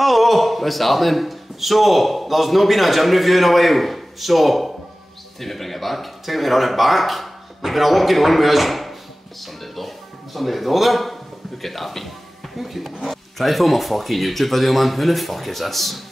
Hello. What's happening? So, there's not been a gym review in a while, so Time to bring it back. time to run it back. There's been a lot going on with us. Sunday though. Something at door there. Who could that be? Okay. Try to film a fucking YouTube video, man. Who the fuck is this?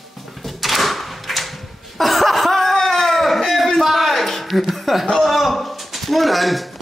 Evan's back! Hello! Come on in.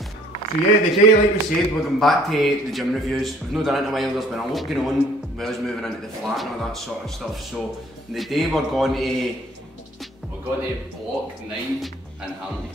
So yeah, the day, like we said, we're going back to the gym reviews. We've not done it in a while, there's been a lot going on with us moving into the flat and all that sort of stuff. So, the day we're going to We're going to block 9 in Hamilton.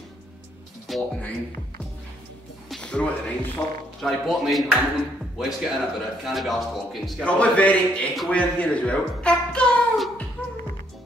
block 9. I don't know what the nine's for. Try block 9 Hamilton. Let's get in it, but it can't be asked talking. Skip Probably it. very echoey in here as well. Echo!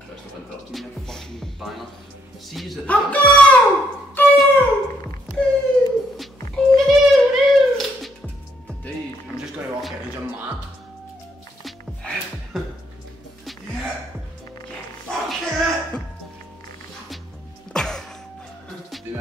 Christopher interrupting you, fucking banger. See you at the Echo!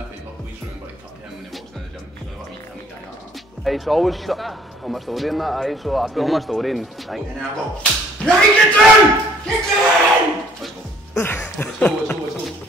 Do me a favour, please remember to cut to him when he walks in the gym. He's going to let me tell me guy that. Aye, so always s- on my story and that, aye, so I put on my mm-hmm. story and think, And I go, right, get down! Get down! Let's go. Let's go, let's go, let's go.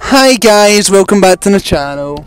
Hi guys, welcome back to the channel.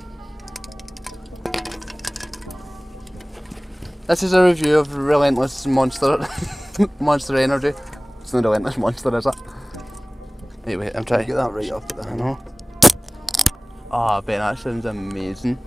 This is a review of Relentless Monster Monster Energy. It's not Relentless Monster, is it? Wait, wait, I'm trying to get that right up there. I know. Ah, Ben, that sounds amazing.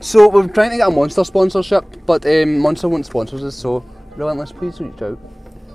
So we're trying to get a Monster sponsorship, but um, Monster won't sponsor us, so Relentless, please reach out.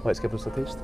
Let's give us a taste.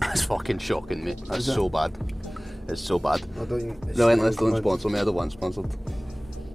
That's fucking shocking, mate. That's so bad. It's so bad. I don't, it's Relentless don't sponsor me, I don't want sponsored.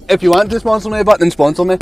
If you want to sponsor me, but then sponsor me.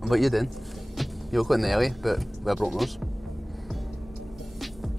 What you doing? You look like Nelly, but we're broken nose.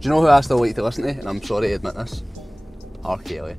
Do you know who I still like to listen to? And I'm sorry to admit this. R. Kelly.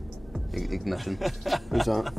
Ignition. Who's that?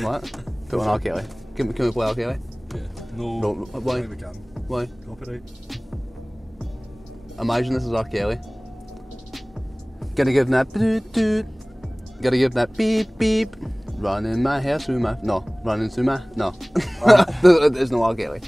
what? Put on R. Kelly. Can, can we play R. Kelly? No. No, why? we can. Why? Copyright. Imagine this is R. Kelly. Gotta give that doot doot. Gotta give that beep beep. Running my hair through my no, running through my no. There's no R. Kelly.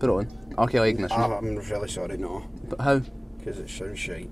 Put it on. R. Kelly ignition. Ah, I'm really sorry, no. But how? Because it sounds shite.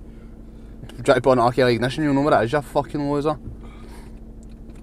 Try to put on R. Ignition, you'll know what it is, you fucking loser.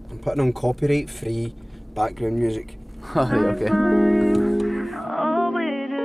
I'm putting on copyright free background music. Alright, okay. All we do.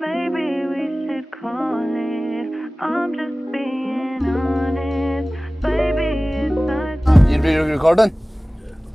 Maybe we should call it. I'm just being honest. Baby, it's not. You re- recording?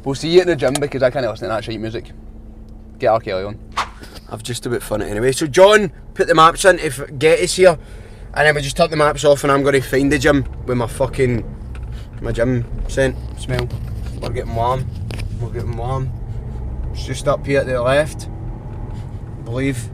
We'll see you at the gym because I can't listen to that shite music. Get R. Kelly on. I've just about fun it anyway. So John put the maps in if get us here, and then we just turn the maps off, and I'm going to find the gym with my fucking my gym scent smell. We're getting warm. We're getting warm. It's just up here to the left. I believe.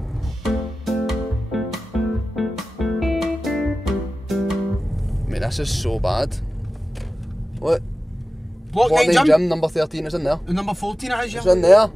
Mate, this is so bad. What? Block What name gym. gym number 13 is in there? Number 14 it is, It's in there.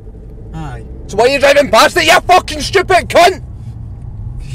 Aye. So why are you driving past it, you fucking stupid cunt?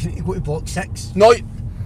You need to go to block 6. No,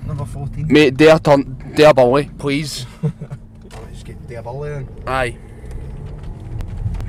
Number 14. mate, dare turn, dare bully, please. Alright, just get the above then. Aye.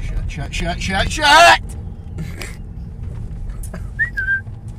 Shit, shit, shit, shit, shit!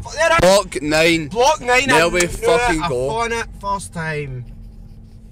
Fuck, there I- Block 9. Block 9 There I we knew fucking it. go. I won it first time.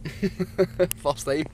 First time.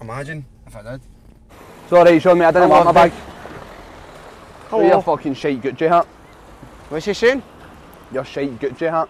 Imagine if I did. Sorry, Sean, mate, I didn't Hello, want my bag. Hello. Your oh. fucking shite Gucci hat. What's he saying? Your shite Gucci hat.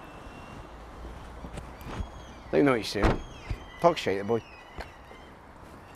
Don't know what he's saying. Talk shit, boy.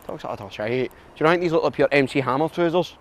Talk sort of talk shit. Do you know think these look up your MC Hammer trousers?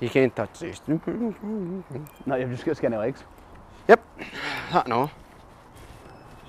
You can't touch these. No, you've just got skinny legs. Yep. That no.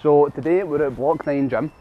So today we're at Block 9 gym.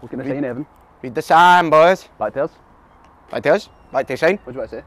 Looking at sign Evan. Read the sign, boys. Back to us. Back to us. Back to the sign. What do you want to say?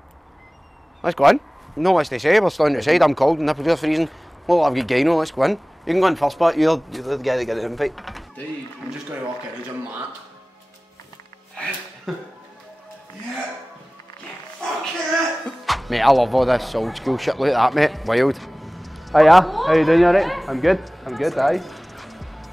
Let's go in. No what's to say. We're standing outside. I'm cold. Nipples are freezing. Well, I've got Gino. Let's go in. You can go in first, but you're, you're the guy that got the invite. Dude, I'm just going to walk out the a mat. yeah. Yeah, fuck it. Mate, I love all this old school shit like that, mate. Wild. Hiya, how you doing, you alright? I'm good, I'm good, aye.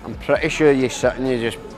I'm pretty sure you're sitting, you just Aye.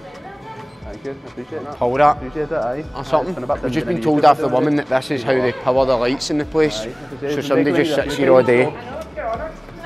Thank you, I appreciate that. Pull that. Appreciate it, aye. or something. been a bit We've just busy been told after the woman that this is how they power the lights in the place. Aye, like I say, So somebody just sits here all day,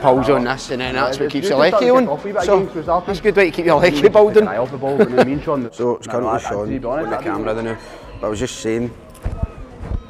pulls on this, and then that's what keeps just your starting lecky on. a So against yourself. it's a good way to keep your lecky Just keep building. an eye off the ball, you know what I mean, Sean? So it's No, currently I- I- Sean to be honest, on the I camera there now. But I was just saying,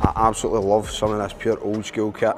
I absolutely love some of this pure old school kit.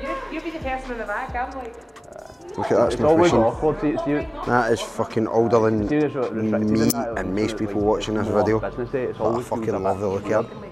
You, you be the person in the back, I'm like, Look at that It's always awkward, see, see, That is fucking older than me that, and most people like watching this video. Business day, it's But I always fucking love the look of it.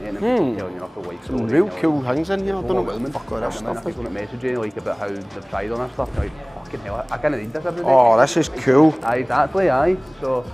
Hmm. telling you off the wife, Some real cool things in here. I don't know what the fuck all this stuff is. people that message you like about how they've tried on this stuff, like, fucking hell, I of need this every day. Oh, this is cool. Aye, exactly, aye. So,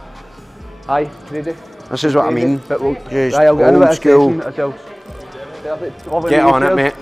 aye, crazy. This is what I mean. But we'll, Just aye, I'll get old school. station ourselves. Perfect. Over Get on it, mate.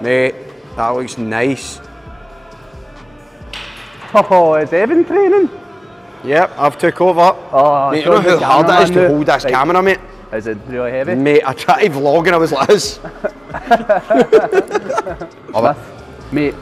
Mate, that looks nice. Oh, is Evan training. Yep, I've took over. Oh, mate, you know how hard it is to hold this now- camera, mate? Is it really heavy? Mate, I tried to vlog and I was like this. Love it. Mate,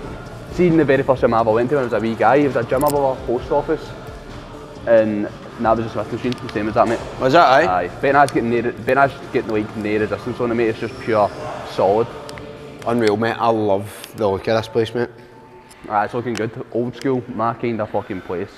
seen the very first gym I ever went to when I was a wee guy, it was a gym above a post office. And that was a Smith machine, the same as that, mate. Was that aye? Aye, Benaz getting near, Benaz getting like near resistance on it, mate. It's just pure solid. Unreal, mate. I love the look of this place, mate. Aye, it's looking good. Old school, my kind of fucking place.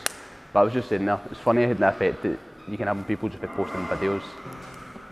But I was just saying there, it's funny how the effect that you can have people just be posting videos.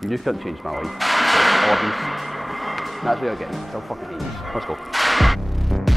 You can't change my life. That's where I'm getting. Still fucking hate. Let's go.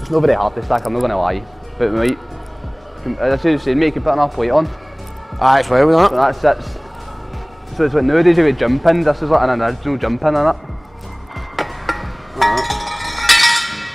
It's not very hard to stack, I'm not going to lie. But might, as I was saying, mate, you can put enough weight on. Aye, it's well with So that. that sits. So it's like nowadays you get gym pin, this is like an original gym pin in it.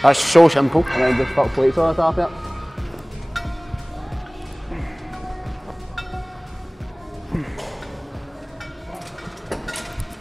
That's so simple. And then just fuck plates on the top of it.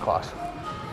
Class.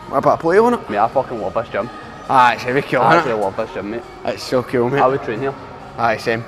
What about a play on it? Mate, I fucking love this gym. Aye, it's heavy cool, I actually love this gym, mate. It's so cool, mate. I would train here. Aye, same.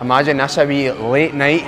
Imagine this a wee late night,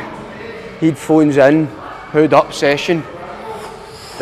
headphones in, hood up session.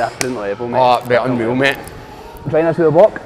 Different level, mate. Oh, it'd be unreal, mate. Trying this with the block.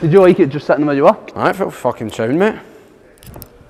Did you like it just sitting where you were? Aye, it felt fucking sound, mate.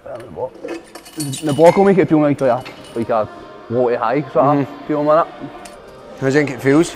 The block will make it feel like a, like a low to high sort of mm-hmm. feeling with it. How do you think it feels?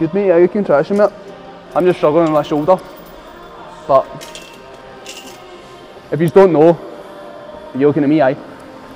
Good mate, yeah, you can try some it. I'm just struggling with my shoulder. But if you don't know, you're looking at me, aye.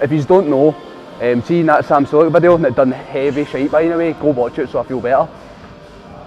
If you don't know, um, seeing that Sam Sulek video that done heavy shite by the way, go watch it so I feel better.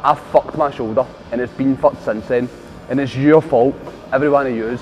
I fucked my shoulder and it's been fucked since then. And it's your fault, every one of yous.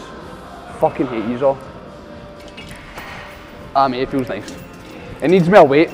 Fucking hate yous all. Ah mate, it feels nice. It needs more weight.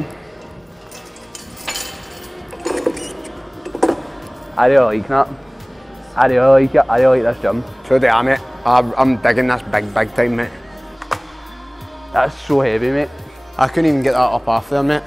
I really like that. I really like it. I really like this gym. So do I, mate. I'm, I'm digging this big, big time, mate. That's so heavy, mate. I couldn't even get that up off there, mate.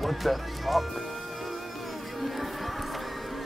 What the fuck?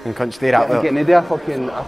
And couldn't stay that I'm getting into a fucking uh,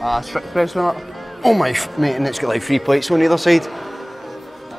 uh, strict press with it. Oh my, mate, and it's got like three plates on either side.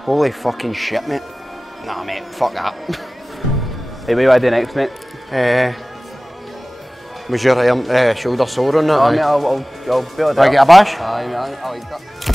Holy fucking shit, mate. Nah, mate, fuck that. Hey, what do I do next, mate? uh, was your um, uh, shoulder sore on that? Oh, mate, I'll, I'll, I'll to Do I get a bash? Aye, mate, I like that.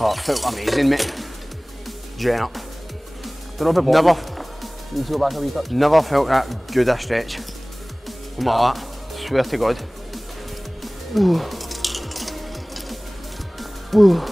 Oh, it felt amazing, mate. Jen up. Don't know if it Never, Need to go back a wee touch. never felt that good a stretch. I'm like that. Swear to God. Ooh. Ooh.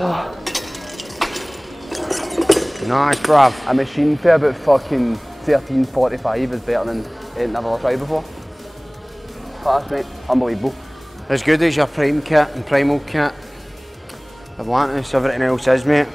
Ah. Nice, bruv. A machine for about fucking 13.45 is better than anything I've ever tried before. Class, mate. Unbelievable. As good as your Prime kit and Primal kit, Atlantis, everything else is, mate.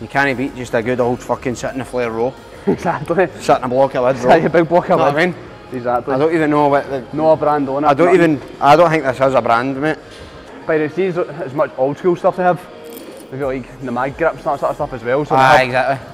You can't beat just a good old fucking sit in the flare row, exactly. sit in a block of lids, Like a row. big block of what I mean? Exactly. I don't even know what the, No brand on it. I don't nothing. even, I don't think this has a brand, mate. But it sees as much old school stuff they have. They've got like the mag grips and that sort of stuff as well. So have exactly.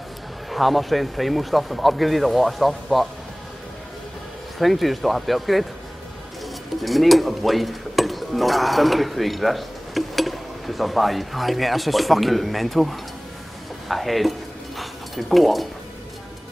hammer strength primal stuff. They've upgraded a lot of stuff, but things you just don't have to upgrade. The meaning of life is not ah. simply to exist, to survive. Aye, mate, but to fucking mental. Ahead, to go up,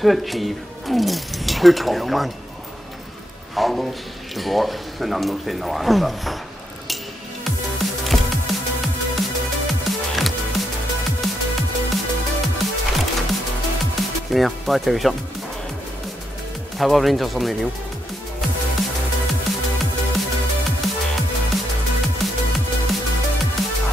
to achieve, to conquer. man. Arnold Schwartz, and I'm not saying the last bit. Come here, let me tell you something. Power Rangers on the real.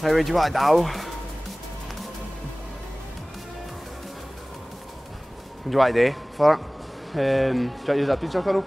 How would you want to dial? What do you want to do for it? Um, try to use that pizza kernel.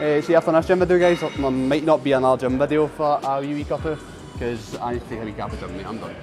Uh, see after this gym video guys, there might not be another gym video for a wee week or two because I need to take a week off the gym mate, I'm done.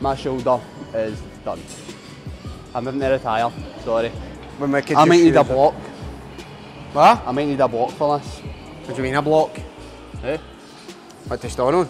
My shoulder is done. I'm having to retire, sorry. When we I might need a block, What? I might need a block for this. What do you mean a block? Eh? What to stand on?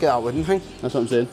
Get that wooden thing. That's what I'm saying.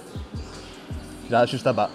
That's just a bit.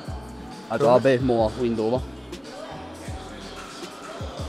I'd rather be more leaned over.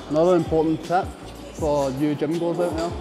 Another important tip for you gym goers out there,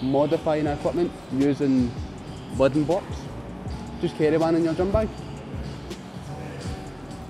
modifying equipment using wooden blocks. Just carry one in your gym bag.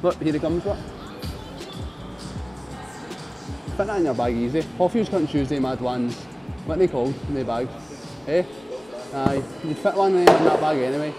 Look, here it comes, look. Fit that in your bag easy. Half you couldn't choose them mad ones. What they called in the bags? Eh? Aye, you'd fit one in that bag anyway.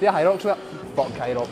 Yeah, Hyrox with it. Fuck Hyrox.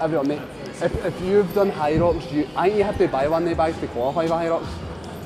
Everyone, mate. If, if you've done Hyrox, you, I think you have to buy one of the bags to qualify for Hyrox.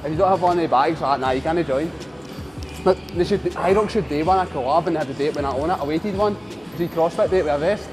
If you don't have one of the bags, ah, nah, you can't join. But they should, Hyrox should do one a collab and have to date when I own it, a weighted one. See CrossFit do it with a vest.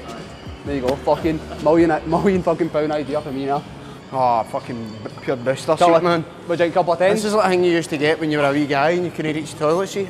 There you go, fucking million, million fucking pound idea for me now. Oh, fucking pure booster Couple of- man. Would you drink a couple of This tens? is the thing you used to get when you were a wee guy and you couldn't reach the toilet seat.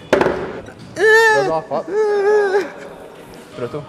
Our fuck. Brutal.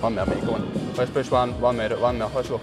One minute, mate, go on. Let's push one, one minute, one minute, let's go.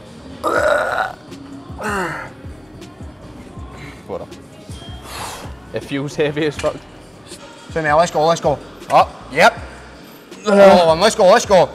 Four up. It feels heavy as fuck. So now let's go, let's go. Up, yep. Another one, let's go, let's go.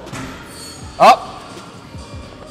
Up.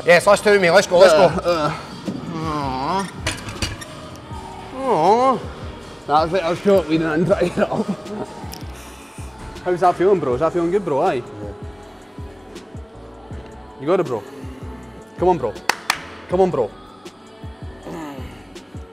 Yes, let's do me, let's go, let's go. Uh, uh. Aww. Aww. That's it, I was feeling leaning in trying to get up. How's that feeling, bro? Is that feeling good, bro? Aye. You got it, bro. Come on, bro. Come on, bro.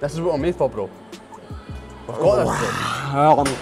This is what I'm made for, bro. I've got this,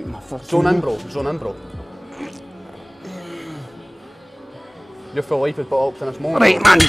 bro. Zone in, bro. Zone in, bro. Your full life is put up to this moment. Right, man.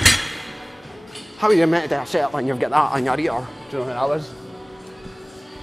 How are you meant to set up when you've got that on your ear? Do you know who that was?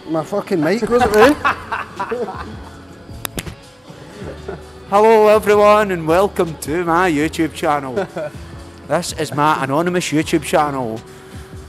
My fucking mic wasn't ready. Hello everyone and welcome to my YouTube channel. this is my anonymous YouTube channel.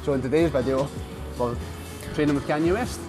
So in today's video, we're training with Kanye West.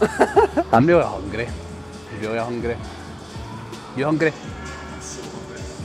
I'm really hungry. Really hungry. You hungry?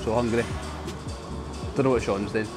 So hungry. Don't know what Sean's doing.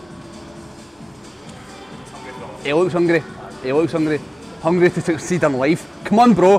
He looks hungry. He looks hungry. Hungry to succeed in life. Come on, bro.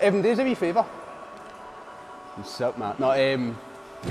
Evan, do us a wee favour. Sup, man. No, um,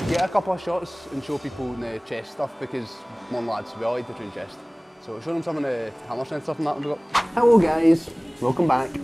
get a couple of shots and show people the chest stuff because, come on lads, we all like to train chest. So show them some of the hammer strength stuff and that. and we got. Hello guys, welcome back. To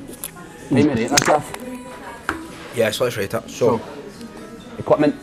rate this stuff. Yes, let's rate it. So, Equipment.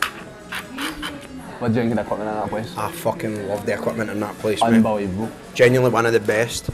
What do you think of the equipment in that place? I fucking love the equipment in that place, mate. Unbelievable. Genuinely one of the best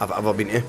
I've ever been to.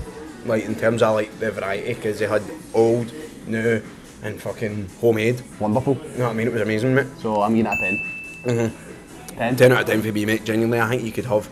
Like in terms of like the variety, because they had old, new, and fucking homemade. Wonderful. You know what I mean? It was amazing, mate. So I'm giving that a 10. Mm-hmm. 10? 10 out of 10 for me, mate. Genuinely, I think you could have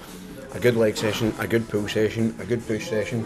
a good leg session, a good pull session, a good push session.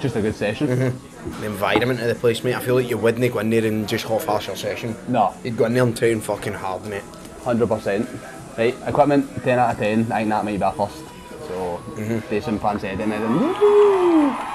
Just a good session. The environment of the place, mate. I feel like you wouldn't go in there and just half-ass your session. No. You'd go in there and fucking hard, mate. 100%. Right, equipment, 10 out of 10. I think that might be a first. So, decent pants head and then.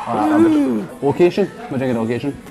Alright. Location? What do you think of location?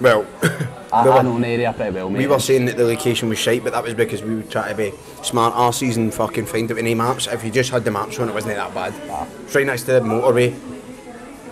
Well, I, we, I were, know the area pretty well, mate. we were saying that the location was shite, but that was because we would try to be smart arses and fucking find out any maps. If you just had the maps on, it wasn't that bad. It's right next to the motorway.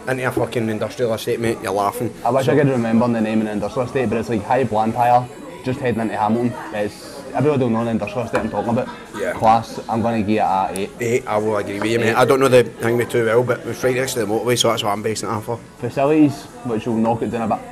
Into a fucking industrial estate, mate. You're laughing. I wish I could remember the name of the industrial estate, but it's like High Blantyre, just heading into Hamilton. It's everybody will know the industrial estate I'm talking about. Yeah. Class, I'm going to give it a 8. Eight, I will agree with you, mate. I don't know the thing me too well, but it's right next to the motorway, so that's what I'm basing it off of. Facilities, which will knock it down a bit.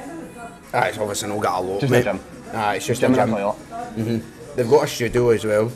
Ah, it's obviously not got a lot, Just a mate. gym. Ah, it's just Gym a gym. toilet. They've got a studio as well,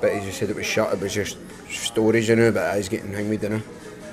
but he just said it was shut. It was just storage, you know. But it is getting hang with dinner.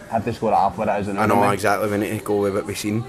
Have to score it up where it is I know exactly. We need to go with what we've seen.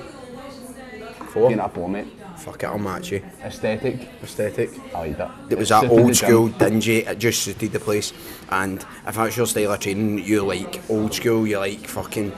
Four. Being a four, mate. Fuck it, I'll match you. Aesthetic, Aesthetic. I like that. It was It's that old gym. school, dingy. It just suited the place. And if that's your style of training, you like old school. You like fucking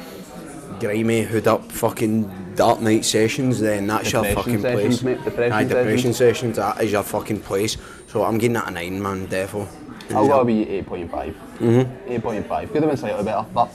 grimy, hood up, fucking dark night sessions. Then that's your fucking sessions, place. mate, depression Aye, depression sessions. sessions. That is your fucking place. So I'm getting that a nine, man. Defo. I'll go be 8.5. Mm-hmm. 8.5. Could have been slightly better, but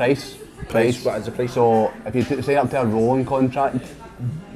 price. Price, what is the price? So if you t- sign up to a rolling contract,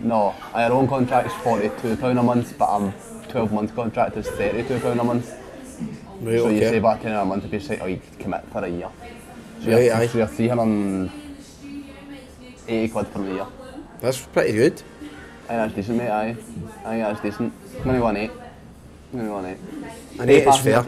no, a rolling contract is £42 a month, but a 12 month contract is £32 a month. Right, So you okay. save that £10 a month if you say, oh, you commit for a year. So Right, you're, aye. so you're 380 quid for the year. That's pretty good. I think that's decent, mate, aye. I think that's decent. I'm gonna go on 8. I'm gonna go on 8. An eight is fair.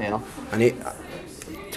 An eight,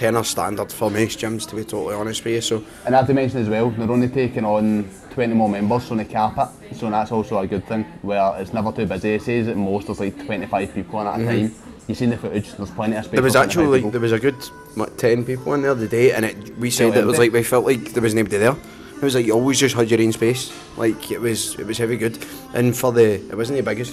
tenner standard for most gyms, to be totally honest with you. So And I have to mention as well, they're only taking on 20 more members, so they cap it. So that's also a good thing, where it's never too busy. It says at most there's like 25 people on at a time. You've seen the footage, there's plenty of space there was actually like people. there was a good what, ten people in there the day, and it we said Yeah, it was like we felt like there was nobody there. It was like you always just had your own space. Like it was it was heavy good, and for the it wasn't the biggest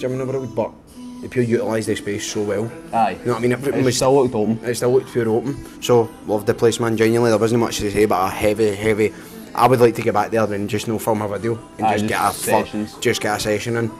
gym in the world, but the pure utilised the space so well. Aye. You know what I mean? Everything It was still looked open. It still looked pure open. So loved the place, man. Genuinely, there wasn't much to say, but a heavy, heavy. I would like to get back there and just no film a video and Aye, just, just get a fuck, sessions. just get a session in.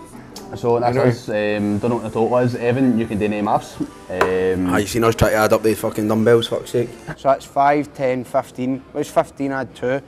So next know. one's, um, don't know what the total is. Evan, you can do name maths. Um, Aye, you seen us try to add up the fucking dumbbells, fuck's sake. So that's 5, 10, 15. What's 15 add 2?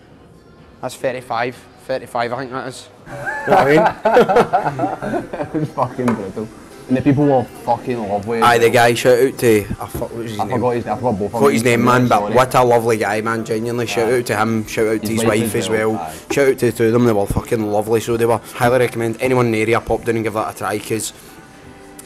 That's 35. 35, I think that is. You know what I mean? it's fucking brutal. And the people were fucking lovely. Aye, the guy, shout out to. I fuck, what was his I name? forgot his name. I forgot both forgot his name, man, but what a lovely guy, man. Genuinely, shout out to him, shout out to His his wife as well, aye. Shout out to the two of them, they were fucking lovely. So they were highly recommend anyone in the area pop down and give that a try because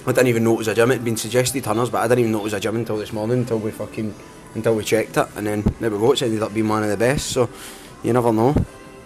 I didn't even know it was a gym. It'd been suggested to hunters, but I didn't even know it was a gym until this morning, until we fucking until we checked it, and then there we go. It's ended up being one of the best. So you never know.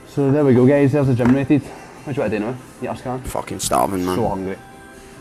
So there we go, guys. There's the gym rated. What do you want to do now? Eat our scan. Fucking starving, man. So hungry.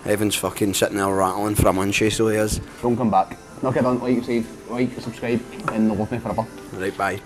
Evan's fucking sitting there rattling for a munchie, so he is. Don't come back. Knock it on, like, say, like, subscribe, and love me forever. Right, bye.